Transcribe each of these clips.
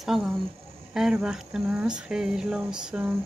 Salam, hər vaxtınız xeyirli olsun.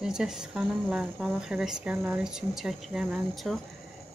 Necəsiz xanımlar, balıq həvəskarları üçün çəkirəm ən çox.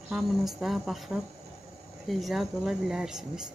Hamınız da baxıb feyzad ola bilərsiniz.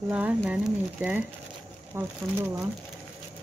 Bunlar mənim evdə balkonda olan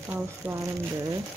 balıqlarımdır.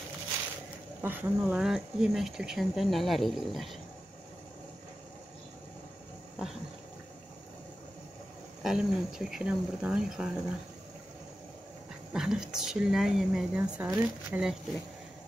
Baxın, onlara yemək tökəndə nələr eləyirlər. Baxın. Əlimlə tökürəm buradan yuxarıdan. Atlanıb düşürlər yeməkdən sarı hələkdir.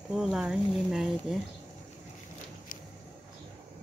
Bu onların yeməyidir.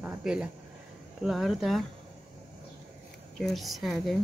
Ha, belə. Bunları da görsədim.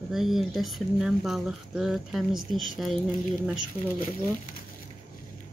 Bu da yerdə sürünən balıqdır. Təmizlik işləri ilə bir məşğul olur bu.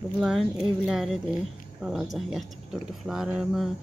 Bunların evləridir. Balaca yatıb durduqlarımı,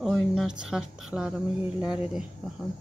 oyunlar çıxartdıqlarımı yerləridir. Baxın.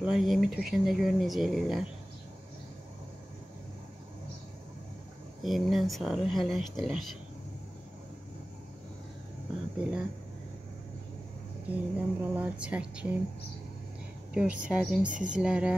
Bunlar yemi tökəndə gör necə eləyirlər. Yemdən sarı hələkdilər. Belə yenidən buraları çəkim. Görsədim sizlərə.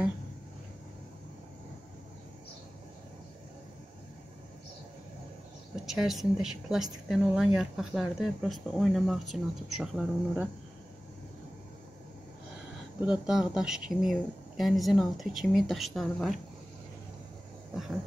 İçərisindəki plastikdən olan yarpaqlardır. Prosta oynamaq üçün atıb uşaqlar onlara. Bu da dağ daş kimi, dənizin altı kimi daşları var. Baxın.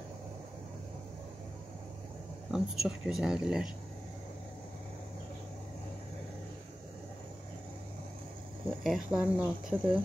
Hamısı çox gözəldilər. Bu ayaqların altıdır.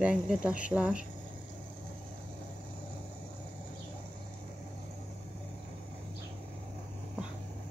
Rəngli daşlar.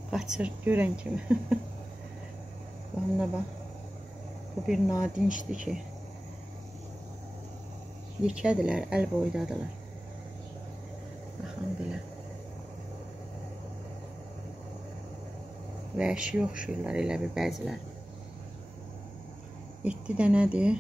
Qaçır görən kimi. Bana bax. Bu bir nadincdir ki. Yekədilər, əl boydadılar. Baxın belə. Vəhşi oxşuyurlar elə bir bəzilər. 7 dənədir.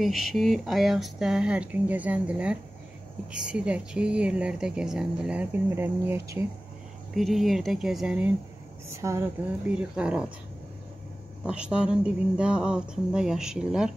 5-i ayaq üstə hər gün gəzəndilər. İkisi də ki, yerlərdə gəzəndilər. Bilmirəm niyə ki. Biri yerdə gəzənin sarıdır, biri qaradır. Daşların dibində, altında yaşayırlar.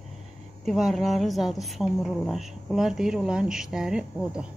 Divarları zadı somururlar. Bunlar deyir, onların işləri odur.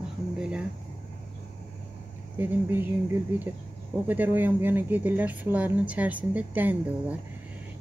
Baxın belə. Dedim, bir yüngül bir o qədər o yan bu yana gedirlər, sularının içərisində dəndir olar.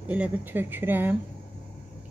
Elə bir tökürəm,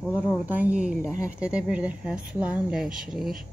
onlar oradan yeyirlər. Həftədə bir dəfə sularını dəyişirik.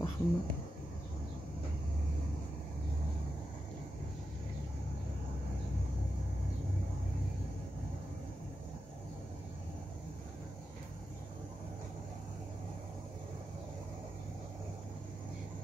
Baxın,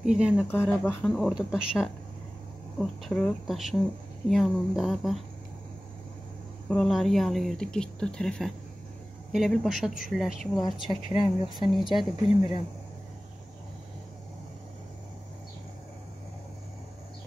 Bir dənə qara baxın, orada daşa oturub, daşın yanında bax. Buraları yalayırdı, getdi o tərəfə. Elə bil başa düşürlər ki, bunları çəkirəm, yoxsa necədir, bilmirəm.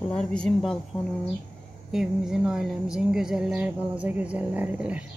Bunlar bizim balkonun, evimizin, ailəmizin gözəlləri, balaca gözəlləridirlər.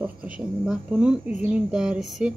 Çox qəşəngdir. Bax, bunun üzünün dərisi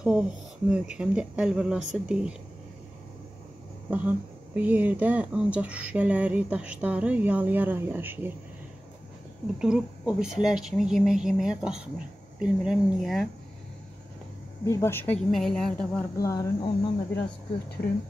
çox möhkəmdir, əl vırlası deyil. Baxın, bu yerdə ancaq şüşələri, daşları yalayaraq yaşayır. Bu durub o birisilər kimi yemək yeməyə qalxmır. Bilmirəm niyə. Bir başqa yeməklər də var bunların. Ondan da biraz götürüm.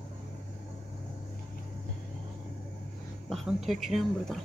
Baxın, tökürəm buradan.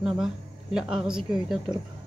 Buna bax, elə ağzı göydə durub.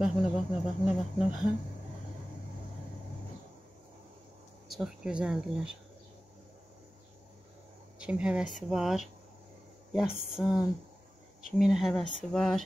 Bax buna, bax buna, bax buna, bax buna, bax. Çox gözəldilər. Kim həvəsi var, yazsın. Kimin həvəsi var,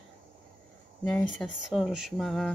nə isə soruşmağa,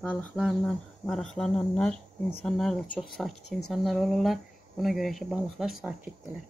balıqlarla maraqlananlar, insanlar da çox sakit insanlar olurlar. Ona görə ki, balıqlar sakitdirlər.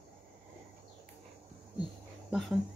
Baxın,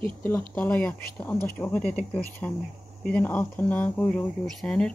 getdi lap dala yapışdı, ancaq o qədər də görsənmir. Birdən altından quyruğu görsənir.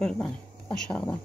Buradan, aşağıdan.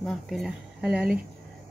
Bax belə. Hələlik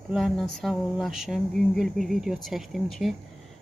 bunlarla sağollaşım. Yüngül bir video çəkdim ki,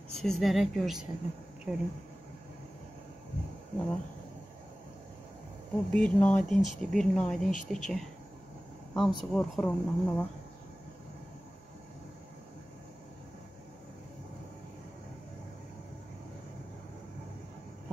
sizlərə görsədim. Görün. Bax. Bu bir nadincdir, bir nadincdir ki, hamısı qorxur ondan nə var.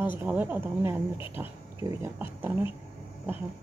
Az qalır adamın əlini tutar göydən atlanır. Baxın.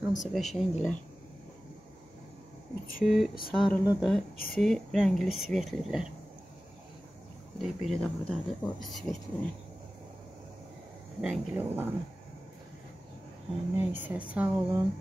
Hamısı qəşəngdirlər. Üçü sarılıdır, ikisi rəngli svetlidirlər. Biri də buradadır, o svetlinin. Rəngli olanı. Hə, nəysə, sağ olun.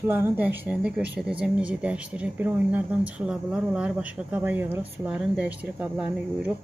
Sularını dəyişdirəndə göstərəcəm necə dəyişdirir. Bir oyunlardan çıxırlar bunlar, onları başqa qaba yığırıq, sularını dəyişdirib qablarını yuyuruq.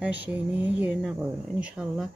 Hər şeyini yerinə qoyuruq. İnşallah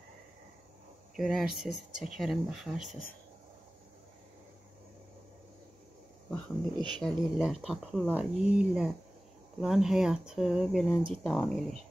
görərsiniz, çəkərəm, baxarsınız. Baxın, bir eşəliyirlər, tapırlar, yeyirlər. Bunların həyatı beləncə davam edir.